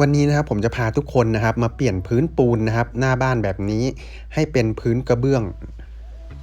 วันนี้นะครับผมจะพาทุกคนนะครับ มาเปลี่ยนพื้นปูนนะครับ หน้าบ้านแบบนี้ให้เป็นพื้นกระเบื้อง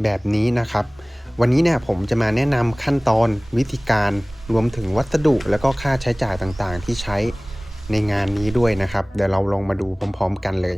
แบบนี้นะครับ วันนี้เนี่ยผมจะมาแนะนำขั้นตอนวิธีการรวมถึงวัสดุแล้วก็ค่าใช้จ่ายต่างๆ ที่ใช้ในงานนี้ด้วยนะครับ เดี๋ยวเราลองมาดูพร้อม ๆ กันเลย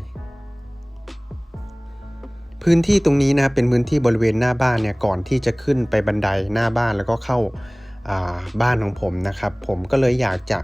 พื้นที่ตรงนี้นะครับเป็นพื้นที่บริเวณหน้าบ้านเนี่ยก่อนที่จะขึ้นไปบันไดหน้าบ้านแล้วก็เข้า บ้านของผมนะครับ ผมก็เลยอยากจะ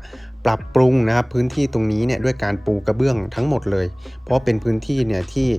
ปรับปรุงนะครับพื้นที่ตรงนี้เนี่ยด้วยการปูกระเบื้องทั้งหมดเลย เพราะเป็นพื้นที่เนี่ยที่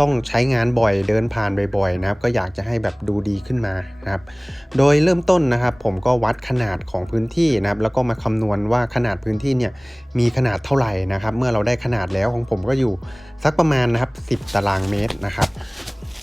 ต้องใช้งานบ่อยเดินผ่านบ่อยๆนะครับ ก็อยากจะให้แบบดูดีขึ้นมานะครับ โดยเริ่มต้นนะครับ ผมก็วัดขนาดของพื้นที่นะครับ แล้วก็มาคำนวณว่าขนาดพื้นที่เนี่ยมีขนาดเท่าไหร่นะครับ เมื่อเราได้ขนาดแล้วของผมก็อยู่สักประมาณนะครับ 10 ตารางเมตรนะครับ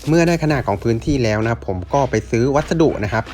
เมื่อได้ขนาดของพื้นที่แล้วนะครับ ผมก็ไปซื้อวัสดุนะครับ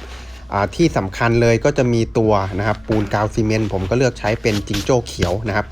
ที่สำคัญเลยก็จะมีตัวนะครับปูนกาวซีเมนต์ผมก็เลือกใช้เป็นจิงโจ้เขียวนะครับ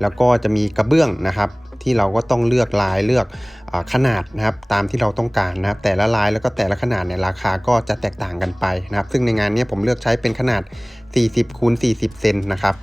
แล้วก็จะมีกระเบื้องนะครับที่เราก็ต้องเลือกลายเลือกอขนาดนะครับตามที่เราต้องการนะครับแต่ละลายแล้วก็แต่ละขนาดเนี่ยราคาก็จะแตกต่างกันไปนะครับ ซึ่งในงานนี้ผมเลือกใช้เป็นขนาด 40คูณ40 เซนนะครับ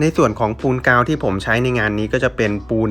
ในส่วนของปูนกาวที่ผมใช้ในงานนี้ก็จะเป็นปูน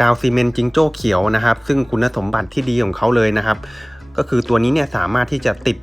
กาวซีเมนต์จิงโจ้เขียวนะครับ ซึ่งคุณสมบัติที่ดีของเขาเลยนะครับ ก็คือตัวนี้เนี่ยสามารถที่จะติด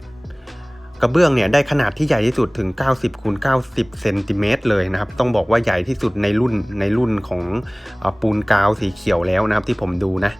กระเบื้องเนี่ยได้ขนาดที่ใหญ่ที่สุดถึง 90คูณ90เซนติเมตรเลยนะครับ ต้องบอกว่าใหญ่ที่สุดในรุ่นในรุ่นของอปูนกาวสีเขียวแล้วนะครับที่ผมดูนะ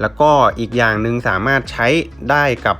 แล้วก็อีกอย่างหนึ่งสามารถใช้ได้กับ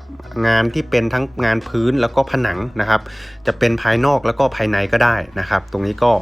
งานที่เป็นทั้งงานพื้นแล้วก็ผนังนะครับ จะเป็นภายนอกแล้วก็ภายในก็ได้นะครับ ตรงนี้ก็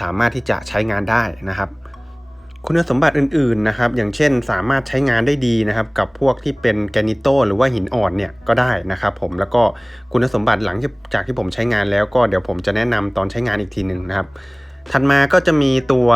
สามารถที่จะใช้งานได้นะครับ คุณสมบัติอื่นๆนะครับ อย่างเช่นสามารถใช้งานได้ดีนะครับ กับพวกที่เป็นแกนิโตหรือว่าหินอ่อนเนี่ยก็ได้นะครับผมแล้วก็คุณสมบัติหลังจากที่ผมใช้งานแล้วก็เดี๋ยวผมจะแนะนำตอนใช้งานอีกทีหนึ่งนะครับ ถัดมาก็จะมีตัว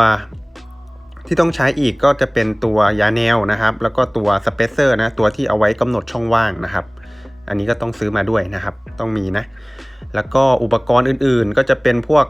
ที่ต้องใช้อีกก็จะเป็นตัวยาแนวนะครับ แล้วก็ตัวสเปเซอร์นะตัวที่เอาไว้กำหนดช่องว่างนะครับ อันนี้ก็ต้องซื้อมาด้วยนะครับ ต้องมีนะ แล้วก็อุปกรณ์อื่นๆ ก็จะเป็นพวก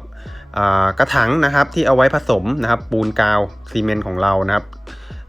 กระถางนะครับที่เอาไว้ผสมนะครับ ปูนกาวซีเมนต์ของเรานะครับ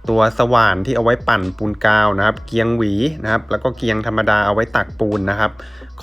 ตัวสว่านที่เอาไว้ปั่นปูนกาวนะครับ เกียงหวีนะครับ แล้วก็เกียงธรรมดาเอาไว้ตักปูนนะครับ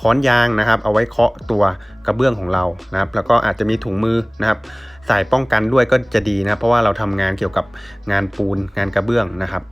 ค้อนยางนะครับ เอาไว้เคาะตัวกระเบื้องของเรานะครับ แล้วก็อาจจะมีถุงมือนะครับใส่ป้องกันด้วยก็จะดีนะเพราะว่าเราทำงานเกี่ยวกับงานปูนงานกระเบื้องนะครับ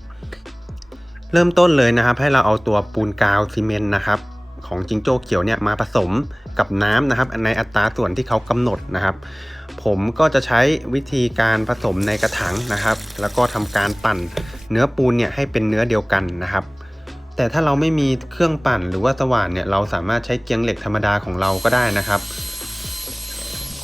เริ่มต้นเลยนะครับ ให้เราเอาตัวปูนกาวซีเมนต์นะครับ ของจิงโจ้เขียวเนี่ยมาผสมกับน้ำนะครับในอัตราส่วนที่เขากำหนดนะครับ ผมก็จะใช้วิธีการผสมในกระถางนะครับ แล้วก็ทำการปั่นเนื้อปูนเนี่ยให้เป็นเนื้อเดียวกันนะครับ แต่ถ้าเราไม่มีเครื่องปั่นหรือว่าสว่านเนี่ยเราสามารถใช้เกียงเหล็กธรรมดาของเราก็ได้นะครับ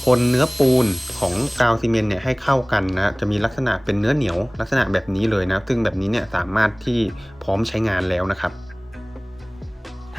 คนเนื้อปูนของกาวซีเมนต์เนี่ยให้เข้ากันนะจะมีลักษณะเป็นเนื้อเหนียว ลักษณะแบบนี้เลยนะ ซึ่งแบบนี้เนี่ยสามารถที่พร้อมใช้งานแล้วนะครับ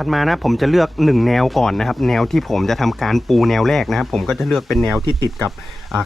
ถัดมานะผมจะเลือก1แนวก่อนนะครับ แนวที่ผมจะทำการปูแนวแรกนะครับ ผมก็จะเลือกเป็นแนวที่ติดกับ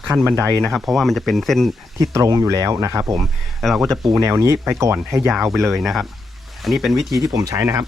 ขั้นบันไดนะครับ เพราะว่ามันจะเป็นเส้นที่ตรงอยู่แล้วนะครับผมแล้วเราก็จะปูแนวนี้ไปก่อนให้ยาวไปเลยนะครับ อันนี้เป็นวิธีที่ผมใช้นะครับ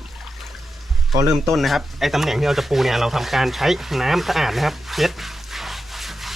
ก็เริ่มต้นนะครับไอ้ตำแหน่งที่เราจะปูเนี่ยเราทำการใช้น้ำสะอาดนะครับเช็ด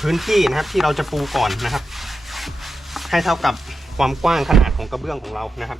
พื้นที่นะครับที่เราจะปูก่อนนะครับ ให้เท่ากับความกว้างขนาดของกระเบื้องของเรานะครับ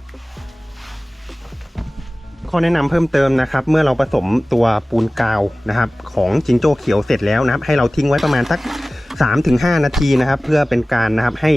ข้อแนะนำเพิ่มเติมนะครับ เมื่อเราผสมตัวปูนกาวนะครับ ของจิงโจ้เขียวเสร็จแล้วนะครับ ให้เราทิ้งไว้ประมาณสัก 3-5 นาทีนะครับ เพื่อเป็นการนะครับให้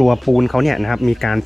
ตัวปูนเขาเนี่ยนะครับมีการ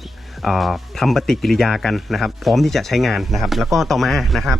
เอ่อทำปฏิกิริยากันนะครับ พร้อมที่จะใช้งานนะครับ แล้วก็ต่อมานะครับ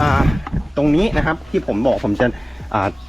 อ่าตรงนี้นะครับที่ผมบอกผมจะ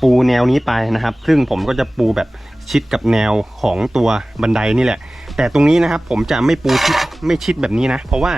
ปูแนวนี้ไปนะครับ ซึ่งผมก็จะปูแบบชิดกับแนวของตัวบันไดนี่แหละ แต่ตรงนี้นะครับผมจะไม่ปูชิดไม่ชิดแบบนี้นะ เพราะว่า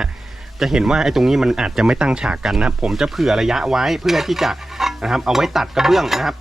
จะเห็นว่าไอ้ตรงนี้มันอาจจะไม่ตั้งฉากกันนะผมจะเผื่อระยะไว้เพื่อที่จะนะครับ เอาไว้ตัดกระเบื้องนะครับ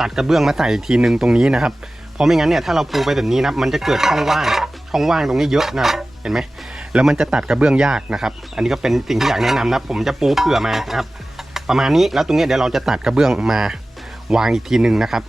ตัดกระเบื้องมาใส่อีกทีหนึ่งตรงนี้นะครับ เพราะไม่งั้นเนี่ยถ้าเราปูไปแบบนี้นะมันจะเกิดช่องว่างช่องว่างตรงนี้เยอะนะเห็นไหมแล้วมันจะตัดกระเบื้องยากนะครับ อันนี้ก็เป็นสิ่งที่อยากแนะนำนะผมจะปูเผื่อมานะครับ ประมาณนี้แล้วตรงนี้เดี๋ยวเราจะตัดกระเบื้องมาวางอีกทีหนึ่งนะครับ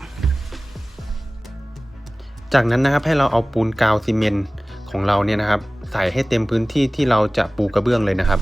จากนั้นนะครับให้เราเอาปูนกาวซีเมนต์ ของเราเนี่ยนะครับ ใส่ให้เต็มพื้นที่ที่เราจะปูกระเบื้องเลยนะครับ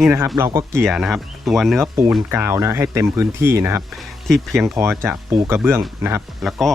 นี่นะครับเราก็เกี่ยนะครับ ตัวเนื้อปูนกาวนะให้เต็มพื้นที่นะครับ ที่เพียงพอจะปูกระเบื้องนะครับ แล้วก็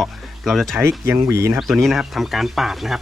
เราจะใช้เอียงหวีนะครับ ตัวนี้นะครับทำการปาดนะครับ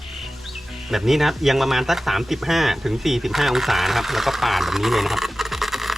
แบบนี้นะครับเอียงประมาณสัก35ถึง45 องศานะครับ แล้วก็ปาดแบบนี้เลยนะครับ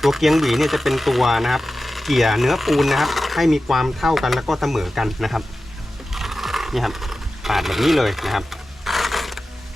ตัวเกียงหวีเนี่ยจะเป็นตัวนะครับเกี่ยเนื้อปูนนะครับ ให้มีความเท่ากันแล้วก็เสมอกันนะครับนี่ครับปาดแบบนี้เลยนะครับ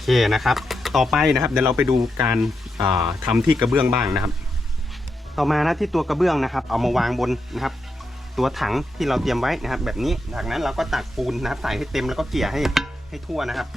เคนะครับ ต่อไปนะครับเดี๋ยวเราไปดูการาทำที่กระเบื้องบ้างนะครับ ต่อมานะที่ตัวกระเบื้องนะครับ เอามาวางบนนะครับ ตัวถังที่เราเตรียมไว้นะครับ แบบนี้จากนั้นเราก็ตักปูนนะครับใส่ให้เต็มแล้วก็เกลี่ยให้ให้ทั่วนะครับ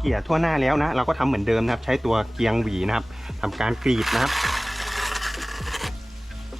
เกลี่ยทั่วหน้าแล้วนะเราก็ทำเหมือนเดิมนะครับ ใช้ตัวเกียงหวีนะครับทำการกรีดนะครับ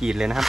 กรีดเลยนะครับ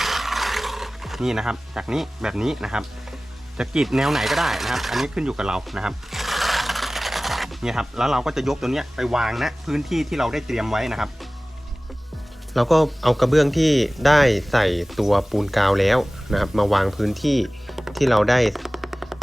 นี่นะครับ จากนี้แบบนี้นะครับ จะกรีดแนวไหนก็ได้นะครับ อันนี้ขึ้นอยู่กับเรานะครับเนี่ยครับแล้วเราก็จะยกตัวเนี้ยไปวางนะพื้นที่ที่เราได้เตรียมไว้นะครับ เราก็เอากระเบื้องที่ได้ใส่ตัวปูนกาวแล้วนะครับ มาวางพื้นที่ที่เราได้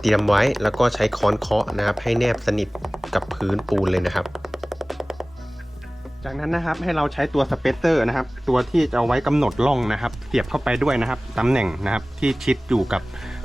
เตรียมไว้ แล้วก็ใช้ค้อนเคาะนะครับ ให้แนบสนิทกับพื้นปูนเลยนะครับ จากนั้นนะครับให้เราใช้ตัวสเปเตอร์นะครับ ตัวที่จะเอาไว้กำหนดร่องนะครับ เสียบเข้าไปด้วยนะครับตำแหน่งนะครับที่ชิดอยู่กับ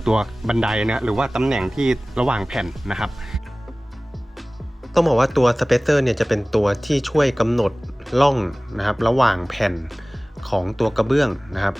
ตัวบันไดนะหรือว่าตำแหน่งที่ระหว่างแผ่นนะครับ ต้องบอกว่าตัวสเปซเตอร์เนี่ยจะเป็นตัวที่ช่วยกำหนดร่องนะครับ ระหว่างแผ่นของตัวกระเบื้องนะครับ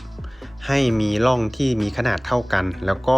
ให้มีร่องที่มีขนาดเท่ากัน แล้วก็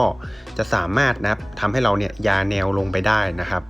จะสามารถนะครับทำให้เราเนี่ยยาแนวลงไปได้นะครับ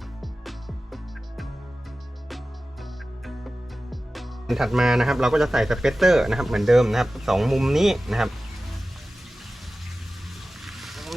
ถัดมานะครับเราก็จะใส่สเปซเตอร์นะครับเหมือนเดิมนะครับสองมุมนี้นะครับ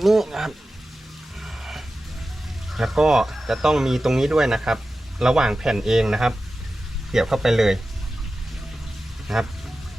นี่นะครับ แล้วก็จะต้องมีตรงนี้ด้วยนะครับ ระหว่างแผ่นเองนะครับ เสียบเข้าไปเลยนะครับ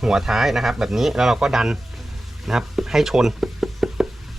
หัวท้ายนะครับ แบบนี้แล้วเราก็ดันนะครับ ให้ชน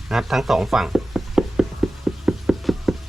นะครับ ทั้งสองฝั่ง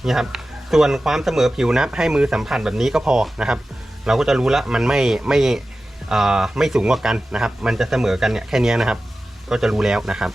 นี่ครับ ส่วนความเสมอผิวนะครับ ให้มือสัมผัสแบบนี้ก็พอนะครับ เราก็จะรู้ล้วมันไม่ไม่อ่าไม่สูงกว่ากันนะครับ มันจะเสมอกันเนี่ยแค่นี้นะครับ ก็จะรู้แล้วนะครับ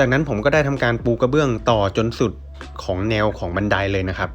จากนั้นผมก็ได้ทำการปูกระเบื้องต่อจนสุดของแนวของบันไดเลยนะครับ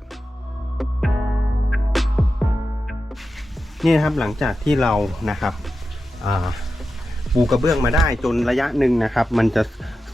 นี่นะครับหลังจากที่เรานะครับปูกระเบื้องมาได้จนระยะหนึ่งนะครับ มันจะ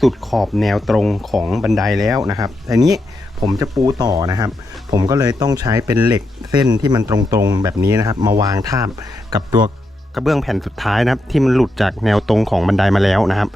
สุดขอบแนวตรงของบันไดแล้วนะครับทีนี้ผมจะปูต่อนะครับ ผมก็เลยต้องใช้เป็นเหล็กเส้นที่มันตรงๆแบบนี้นะครับ มาวางทาบกับตัวกระเบื้องแผ่นสุดท้ายนะครับ ที่มันหลุดจากแนวตรงของบันไดมาแล้วนะครับ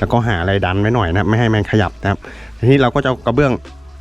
แล้วก็หาอะไรดันไว้หน่อยนะครับไม่ให้มันขยับนะครับทีนี้เราก็จะเอากระเบื้อง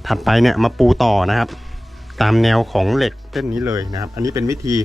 ถัดไปเนี่ยมาปูต่อนะครับ ตามแนวของเหล็กเส้นนี้เลยนะครับ อันนี้เป็นวิธี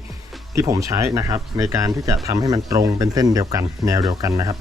ที่ผมใช้นะครับ ในการที่จะทำให้มันตรงเป็นเส้นเดียวกัน แนวเดียวกันนะครับ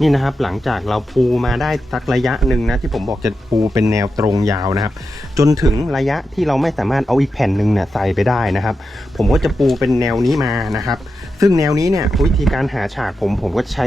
นี่นะครับหลังจากเราปูมาได้สักระยะหนึ่งนะที่ผมบอกจะปูเป็นแนวตรงยาวนะครับ จนถึงระยะที่เราไม่สามารถเอาอีกแผ่นหนึ่งเนี่ยใส่ไปได้นะครับ ผมก็จะปูเป็นแนวนี้มานะครับ ซึ่งแนวนี้เนี่ยวิธีการหาฉากผมผมก็ใช้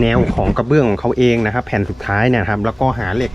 แนวของกระเบื้องของเขาเองนะครับ แผ่นสุดท้ายเนี่ยครับแล้วก็หาเหล็ก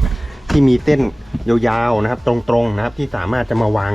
ที่มีเส้นยาวๆนะครับ ตรงๆนะครับ ที่สามารถจะมาวาง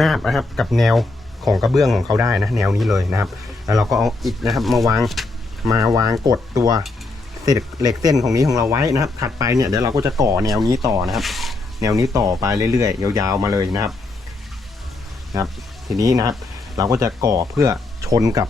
นาบนะครับ กับแนวของกระเบื้องของเขาได้นะแนวนี้เลยนะครับ แล้วเราก็เอาอิฐนะครับมาวางมาวางกดตัว เศษเหล็กเส้นของนี้ของเราไว้นะครับ ถัดไปเนี่ยเดี๋ยวเราก็จะก่อแนวนี้ต่อนะครับ แนวนี้ต่อไปเรื่อยๆ ยาวๆมาเลยนะครับนะครับ ทีนี้นะครับ เราก็จะก่อเพื่อชนกับ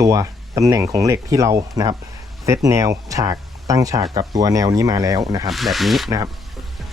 ตัวตำแหน่งของเหล็กที่เรานะครับ เซตแนวฉากตั้งฉากกับตัวแนวนี้มาแล้วนะครับ แบบนี้นะครับ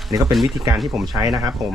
นี่ก็เป็นวิธีการที่ผมใช้นะครับ ผม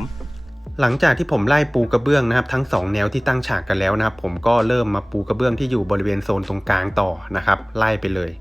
หลังจากที่ผมไล่ปูกระเบื้องนะครับ ทั้งสองแนวที่ตั้งฉากกันแล้วนะครับ ผมก็เริ่มมาปูกระเบื้องที่อยู่บริเวณโซนตรงกลางต่อนะครับ ไล่ไปเลย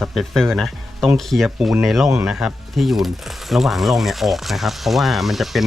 สเปเซอร์นะต้องเคลียร์ปูนในร่องนะครับ ที่อยู่ระหว่างร่องเนี่ยออกนะครับ เพราะว่ามันจะเป็น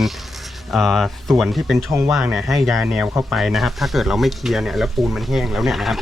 ส่วนที่เป็นช่องว่างเนี่ยให้ยาแนวเข้าไปนะครับ ถ้าเกิดเราไม่เคลียร์เนี่ยแล้วปูนมันแห้งแล้วเนี่ยนะครับ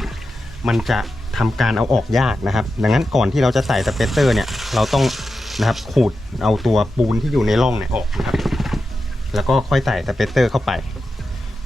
มันจะทำการเอาออกยากนะครับ ดังนั้นก่อนที่เราจะใส่สเปเซอร์เนี่ยเราต้องนะครับขูดเอาตัวปูนที่อยู่ในร่องเนี่ยออกนะครับ แล้วก็ค่อยใส่สเปเซอร์เข้าไป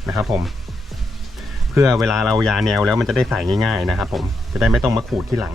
นะครับ ผม เพื่อเวลาเรายาแนวแล้วมันจะได้ใส่ง่าย ๆนะครับ ผมจะได้ไม่ต้องมาขูดที่หลัง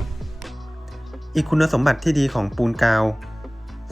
อีกคุณสมบัติที่ดีของปูนกาว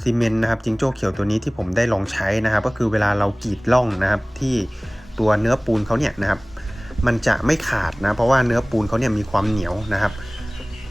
ซีเมนต์นะครับจิงโจ้เขียวตัวนี้ที่ผมได้ลองใช้นะครับ ก็คือเวลาเรากรีดร่องนะครับ ที่ตัวเนื้อปูนเขาเนี่ยนะครับ มันจะไม่ขาดนะเพราะว่าเนื้อปูนเขาเนี่ยมีความเหนียวนะครับ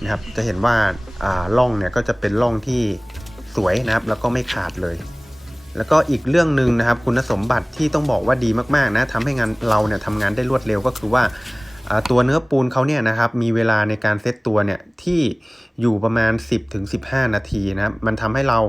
นะครับ จะเห็นว่าอ่าร่องเนี่ยก็จะเป็นร่องที่สวยนะครับ แล้วก็ไม่ขาดเลย แล้วก็อีกเรื่องหนึ่งนะครับ คุณสมบัติที่ต้องบอกว่าดีมากๆนะทำให้งานเราเนี่ยทำงานได้รวดเร็วก็คือว่าอ่า ตัวเนื้อปูนเขาเนี่ยนะครับมีเวลาในการเซตตัวเนี่ยที่อยู่ประมาณ 10ถึงนาทีนะครับมันทำให้เรา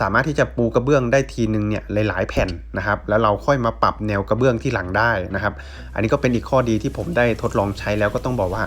สามารถที่จะปูกระเบื้องได้ทีนึงเนี่ยหลายๆแผ่นนะครับ แล้วเราค่อยมาปรับแนวกระเบื้องที่หลังได้นะครับ อันนี้ก็เป็นอีกข้อดีที่ผมได้ทดลองใช้แล้วก็ต้องบอกว่า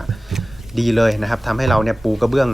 ดีเลยนะครับทำให้เราเนี่ยปูกระเบื้อง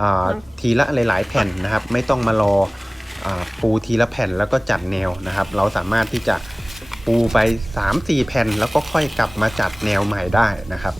อทีละหลาย ๆ แผ่นนะครับ ไม่ต้องมารออปูทีละแผ่นแล้วก็จัดแนวนะครับ เราสามารถที่จะ ปูไป 3-4 แผ่นแล้วก็ค่อยกลับมาจัดแนวใหม่ได้นะครับ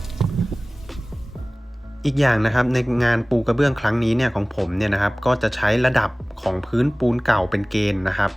อีกอย่างนะครับในงานปูกระเบื้องครั้งนี้เนี่ยของผมเนี่ยนะครับก็จะใช้ระดับของพื้นปูนเก่าเป็นเกณฑ์นะครับ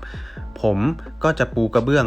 ผมก็จะปูกระเบื้อง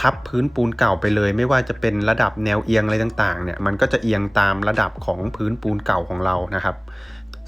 ทับพื้นปูนเก่าไปเลย ไม่ว่าจะเป็นระดับแนวเอียงอะไรต่างๆเนี่ยมันก็จะเอียงตามระดับของพื้นปูนเก่าของเรานะครับ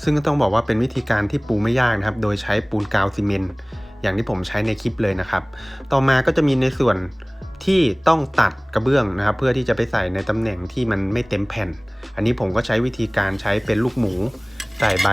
ซึ่งก็ต้องบอกว่าเป็นวิธีการที่ปูไม่ยากนะครับ โดยใช้ปูนกาวซีเมนต์อย่างที่ผมใช้ในคลิปเลยนะครับ ต่อมาก็จะมีในส่วน ที่ต้องตัดกระเบื้องนะครับ เพื่อที่จะไปใส่ในตำแหน่งที่มันไม่เต็มแผ่น อันนี้ผมก็ใช้วิธีการใช้เป็นลูกหมู ใส่ใบ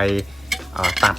ตัด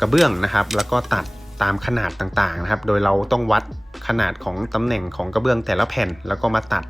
กระเบื้องนะครับ แล้วก็ตัดตามขนาดต่างๆนะครับ โดยเราต้องวัดขนาดของตำแหน่งของกระเบื้องแต่ละแผ่นแล้วก็มาตัด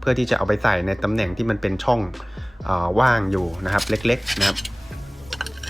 เพื่อที่จะเอาไปใส่ในตำแหน่งที่มันเป็นช่องอว่างอยู่นะครับ เล็กๆนะครับ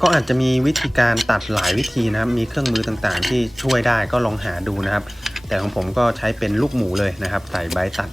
ก็อาจจะมีวิธีการตัดหลายวิธีนะครับ มีเครื่องมือต่างๆ ที่ช่วยได้ก็ลองหาดูนะครับ แต่ของผมก็ใช้เป็นลูกหมูเลยนะครับ ใส่ใบตัด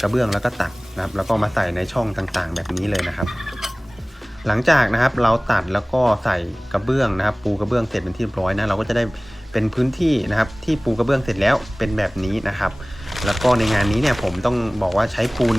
กระเบื้องแล้วก็ตัดนะครับ แล้วก็มาใส่ในช่องต่างๆ แบบนี้เลยนะครับ หลังจากนะครับเราตัดแล้วก็ใส่กระเบื้องนะครับ ปูกระเบื้องเสร็จเป็นที่เรียบร้อยนะเราก็จะได้เป็นพื้นที่นะครับ ที่ปูกระเบื้องเสร็จแล้วเป็นแบบนี้นะครับ แล้วก็ในงานนี้เนี่ยผมต้องบอกว่าใช้ปูน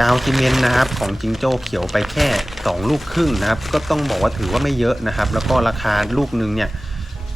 กาวซีเมนต์นะครับของจิงโจ้เขียวไปแค่ 2 ลูกครึ่งนะครับ ก็ต้องบอกว่าถือว่าไม่เยอะนะครับ แล้วก็ราคาลูกหนึงเนี่ย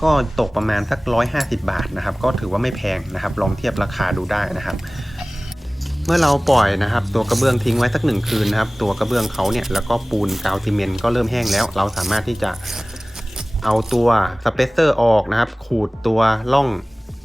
ก็ตกประมาณสัก 150 บาทนะครับ ก็ถือว่าไม่แพงนะครับ ลองเทียบราคาดูได้นะครับ เมื่อเราปล่อยนะครับ ตัวกระเบื้องทิ้งไว้สักหนึ่งคืนนะครับ ตัวกระเบื้องเขาเนี่ยแล้วก็ปูนกาวซีเมนต์ก็เริ่มแห้งแล้ว เราสามารถที่จะเอาตัวสเปซเซอร์ออกนะครับ ขูดตัวล่อง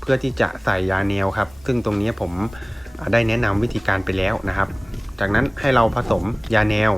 เพื่อที่จะใส่ยาแนวครับ ซึ่งตรงนี้ผมได้แนะนำวิธีการไปแล้วนะครับ จากนั้นให้เราผสมยาแนว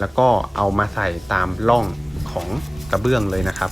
แล้วก็เอามาใส่ตามร่องของกระเบื้องเลยนะครับ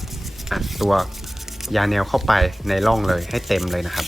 อัดตัวยาแนวเข้าไปในร่องเลยให้เต็มเลยนะครับ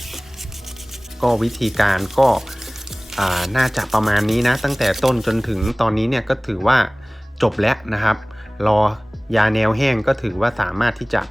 ก็วิธีการก็อ่าน่าจะประมาณนี้นะ ตั้งแต่ต้นจนถึงตอนนี้เนี่ยก็ถือว่าจบแล้วนะครับ รอยาแนวแห้งก็ถือว่าสามารถที่จะ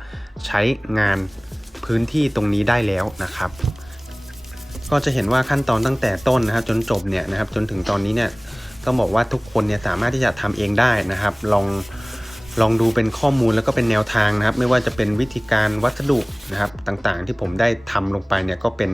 ใช้งานพื้นที่ตรงนี้ได้แล้วนะครับ ก็จะเห็นว่าขั้นตอนตั้งแต่ต้นนะครับ จนจบเนี่ยนะครับ จนถึงตอนนี้เนี่ยต้องบอกว่าทุกคนเนี่ยสามารถที่จะทำเองได้นะครับ ลอง ลองดูเป็นข้อมูลแล้วก็เป็นแนวทางนะครับ ไม่ว่าจะเป็นวิธีการวัสดุนะครับต่างๆ ที่ผมได้ทำลงไปเนี่ยก็เป็น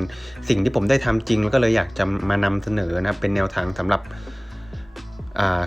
สิ่งที่ผมได้ทำจริง แล้วก็เลยอยากจะมานำเสนอนะครับเป็นแนวทางสำหรับ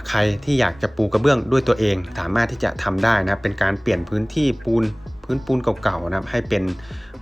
ใครที่อยากจะปูกระเบื้องด้วยตัวเอง สามารถที่จะทำได้นะครับ เป็นการเปลี่ยนพื้นที่ปูนพื้นปูนเก่าๆนะครับ ให้เป็น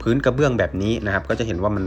พื้นกระเบื้องแบบนี้นะครับ ก็จะเห็นว่ามัน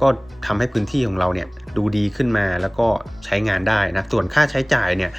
ก็ทำให้พื้นที่ของเราเนี่ยดูดีขึ้นมาแล้วก็ใช้งานได้นะส่วนค่าใช้จ่ายเนี่ย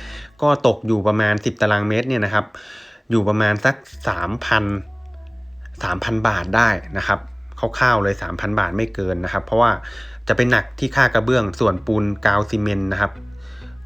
ก็ตกอยู่ประมาณ 10 ตารางเมตรเนี่ยนะครับ อยู่ประมาณสัก 3,000 3,000 บาทได้นะครับคร่าวๆเลย 3,000 บาทไม่เกินนะครับ เพราะว่าจะเป็นหนักที่ค่ากระเบื้องส่วนปูนกาวซีเมนต์นะครับ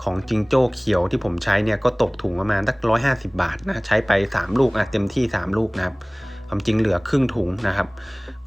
ของจิงโจ้เขียวที่ผมใช้เนี่ยก็ตกถุงประมาณสัก150บาทนะใช้ไป3ลูกอะเต็มที่3ลูกนะครับความจริงเหลือครึ่งถุงนะครับ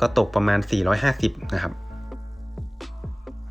ก็ตกประมาณ450นะครับ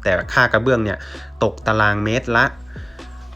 แต่ค่ากระเบื้องเนี่ยตกตารางเมตรละ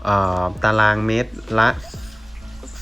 เอ่อตารางเมตรละ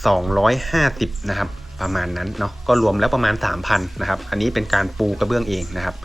250 นะครับ ประมาณนั้นเนาะก็รวมแล้วประมาณ 3,000 นะครับ อันนี้เป็นการปูกระเบื้องเองนะครับ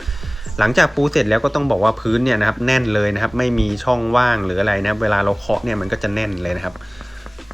หลังจากปูเสร็จแล้วก็ต้องบอกว่าพื้นเนี่ยนะครับแน่นเลยนะครับ ไม่มีช่องว่างหรืออะไรนะเวลาเราเคาะเนี่ยมันก็จะแน่นเลยนะครับ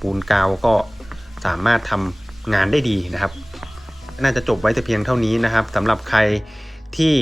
ปูนกาวก็สามารถทำงานได้ดีนะครับ น่าจะจบไว้แต่เพียงเท่านี้นะครับสำหรับใครที่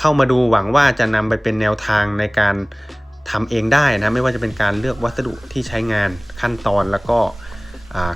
เข้ามาดูหวังว่าจะนำไปเป็นแนวทางในการทำเองได้นะไม่ว่าจะเป็นการเลือกวัสดุที่ใช้งานขั้นตอนแล้วก็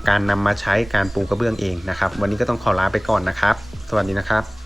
การนำมาใช้การปูกระเบื้องเองนะครับ วันนี้ก็ต้องขอลาไปก่อนนะครับ สวัสดีนะครับ